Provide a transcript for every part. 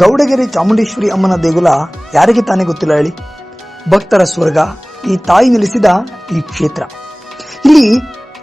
ಗೌಡಗೆರೆ ಚಾಮುಂಡೇಶ್ವರಿ ಅಮ್ಮನ ದೇಗುಲ ಯಾರಿಗೆ ತಾನೇ ಗೊತ್ತಿಲ್ಲ ಹೇಳಿ? ಭಕ್ತರ ಸ್ವರ್ಗ, ಈ ತಾಯಿ ನೆಲೆಸಿದ ಈ ಕ್ಷೇತ್ರ. ಇಲ್ಲಿ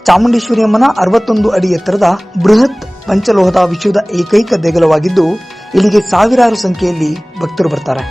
ಚಾಮುಂಡೇಶ್ವರಿ ಅಮ್ಮನ ಅರವತ್ತೊಂದು ಅಡಿ ಎತ್ತರದ ಬೃಹತ್ ಪಂಚಲೋಹದ ವಿಶ್ವದ ಏಕೈಕ ದೇಗುಲವಾಗಿದ್ದು, ಇಲ್ಲಿಗೆ ಸಾವಿರಾರು ಸಂಖ್ಯೆಯಲ್ಲಿ ಭಕ್ತರು ಬರ್ತಾರೆ.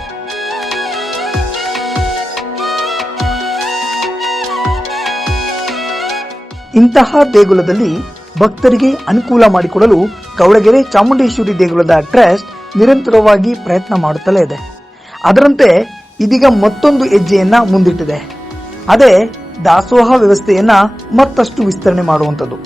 ಇಂತಹ ದೇಗುಲದಲ್ಲಿ ಭಕ್ತರಿಗೆ ಅನುಕೂಲ ಮಾಡಿಕೊಡಲು ಗೌಡಗೆರೆ ಚಾಮುಂಡೇಶ್ವರಿ ದೇಗುಲದ ಟ್ರಸ್ಟ್ ನಿರಂತರವಾಗಿ ಪ್ರಯತ್ನ ಮಾಡುತ್ತಲೇ ಇದೆ. ಅದರಂತೆ ಇದೀಗ ಮತ್ತೊಂದು ಹೆಜ್ಜೆಯನ್ನ ಮುಂದಿಟ್ಟಿದೆ. ಅದೇ ದಾಸೋಹ ವ್ಯವಸ್ಥೆಯನ್ನ ಮತ್ತಷ್ಟು ವಿಸ್ತರಣೆ ಮಾಡುವಂಥದ್ದು.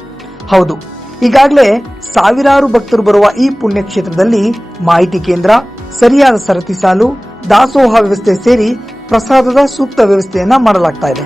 ಹೌದು, ಈಗಾಗಲೇ ಸಾವಿರಾರು ಭಕ್ತರು ಬರುವ ಈ ಪುಣ್ಯಕ್ಷೇತ್ರದಲ್ಲಿ ಮಾಹಿತಿ ಕೇಂದ್ರ, ಸರಿಯಾದ ಸರತಿ ಸಾಲು, ದಾಸೋಹ ವ್ಯವಸ್ಥೆ ಸೇರಿ ಪ್ರಸಾದದ ಸೂಕ್ತ ವ್ಯವಸ್ಥೆಯನ್ನ ಮಾಡಲಾಗ್ತಾ ಇದೆ.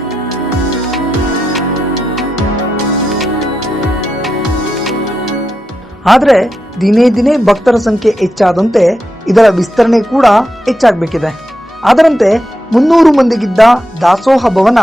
ಆದರೆ ದಿನೇ ದಿನೇ ಭಕ್ತರ ಸಂಖ್ಯೆ ಹೆಚ್ಚಾದಂತೆ ಇದರ ವಿಸ್ತರಣೆ ಕೂಡ ಹೆಚ್ಚಾಗಬೇಕಿದೆ. ಅದರಂತೆ ಮುನ್ನೂರು ಮಂದಿಗಿದ್ದ ದಾಸೋಹ ಭವನ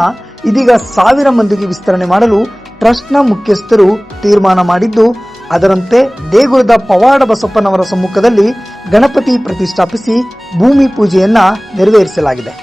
ಇದೀಗ ಸಾವಿರ ಮಂದಿಗೆ ವಿಸ್ತರಣೆ ಮಾಡಲು ಟ್ರಸ್ಟ್ನ ಮುಖ್ಯಸ್ಥರು ತೀರ್ಮಾನ ಮಾಡಿದ್ದು, ಅದರಂತೆ ದೇಗುಲದ ಪವಾಡ ಬಸಪ್ಪನವರ ಸಮ್ಮುಖದಲ್ಲಿ ಗಣಪತಿ ಪ್ರತಿಷ್ಠಾಪಿಸಿ ಭೂಮಿ ಪೂಜೆಯನ್ನ ನೆರವೇರಿಸಲಾಗಿದೆ.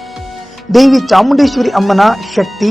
ದೇವಿ ಚಾಮುಂಡೇಶ್ವರಿ ಅಮ್ಮನ ಶಕ್ತಿ,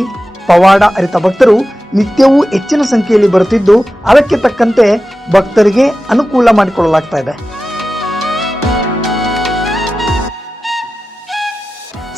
ಪವಾಡ ಅರಿತ ಭಕ್ತರು ನಿತ್ಯವೂ ಹೆಚ್ಚಿನ ಸಂಖ್ಯೆಯಲ್ಲಿ ಬರುತ್ತಿದ್ದು, ಅದಕ್ಕೆ ತಕ್ಕಂತೆ ಭಕ್ತರಿಗೆ ಅನುಕೂಲ ಮಾಡಿಕೊಳ್ಳಲಾಗ್ತಾ ಇದೆ.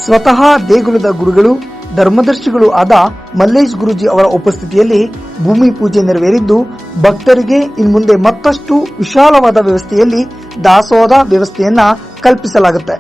ಸ್ವತಃ ದೇಗುಲದ ಗುರುಗಳು, ಧರ್ಮದರ್ಶಿಗಳು ಆದ ಮಲ್ಲೇಶ್ ಗುರುಜಿ ಅವರ ಉಪಸ್ಥಿತಿಯಲ್ಲಿ ಭೂಮಿ ಪೂಜೆ ನೆರವೇರಿದ್ದು, ಭಕ್ತರಿಗೆ ಇನ್ಮುಂದೆ ಮತ್ತಷ್ಟು ವಿಶಾಲವಾದ ವ್ಯವಸ್ಥೆಯಲ್ಲಿ ದಾಸೋಹದ ವ್ಯವಸ್ಥೆಯನ್ನ ಕಲ್ಪಿಸಲಾಗುತ್ತೆ.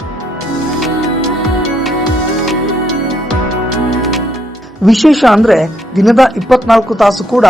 ವಿಶೇಷ ಅಂದ್ರೆ ದಿನದ ಇಪ್ಪತ್ನಾಲ್ಕು ತಾಸು ಕೂಡ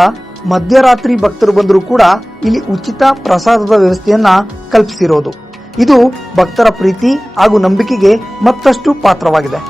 ಮಧ್ಯರಾತ್ರಿ ಭಕ್ತರು ಬಂದರೂ ಕೂಡ ಇಲ್ಲಿ ಉಚಿತ ಪ್ರಸಾದದ ವ್ಯವಸ್ಥೆಯನ್ನ ಕಲ್ಪಿಸಿರೋದು. ಇದು ಭಕ್ತರ ಪ್ರೀತಿ ಹಾಗೂ ನಂಬಿಕೆಗೆ ಮತ್ತಷ್ಟು ಪಾತ್ರವಾಗಿದೆ.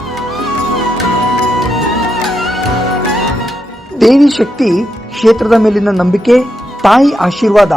ದೇವಿ ಶಕ್ತಿ ಕ್ಷೇತ್ರದ ಮೇಲಿನ ನಂಬಿಕೆ, ತಾಯಿ ಆಶೀರ್ವಾದ,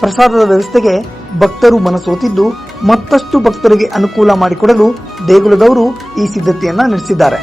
ಪ್ರಸಾದದ ವ್ಯವಸ್ಥೆಗೆ ಭಕ್ತರು ಮನಸೋತಿದ್ದು ಮತ್ತಷ್ಟು ಭಕ್ತರಿಗೆ ಅನುಕೂಲ ಮಾಡಿಕೊಡಲು ದೇಗುಲದವರು ಈ ಸಿದ್ಧತೆಯನ್ನ ನಡೆಸಿದ್ದಾರೆ.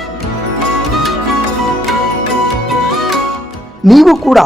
ನೀವು ಕೂಡ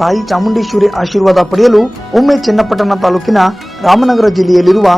ತಾಯಿ ಚಾಮುಂಡೇಶ್ವರಿ ಆಶೀರ್ವಾದ ಪಡೆಯಲು ಒಮ್ಮೆ ಚನ್ನಪಟ್ಟಣ ತಾಲೂಕಿನ ರಾಮನಗರ ಜಿಲ್ಲೆಯಲ್ಲಿರುವ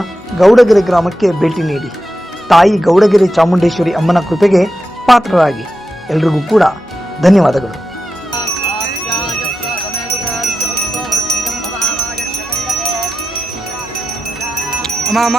ಗೌಡಗೆರೆ ಗ್ರಾಮಕ್ಕೆ ಭೇಟಿ ನೀಡಿ. ತಾಯಿ ಗೌಡಗೆರೆ ಚಾಮುಂಡೇಶ್ವರಿ ಅಮ್ಮನ ಕೃಪೆಗೆ ಪಾತ್ರರಾಗಿ ಎಲ್ರಿಗೂ ಕೂಡ ಧನ್ಯವಾದಗಳು. ಅಮ್ಮ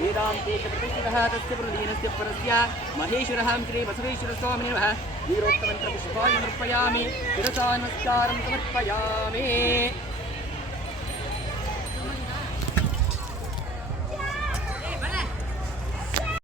वेदान्ते च प्रतिष्ठितः तस्य प्रलीनस्य परस्य महेश्वरः श्री बसवेश्वरस्वामिनः वीरोक्तमन्त्रपुष्पाणि समर्पयामि शिरसा नमस्कारं समर्पयामि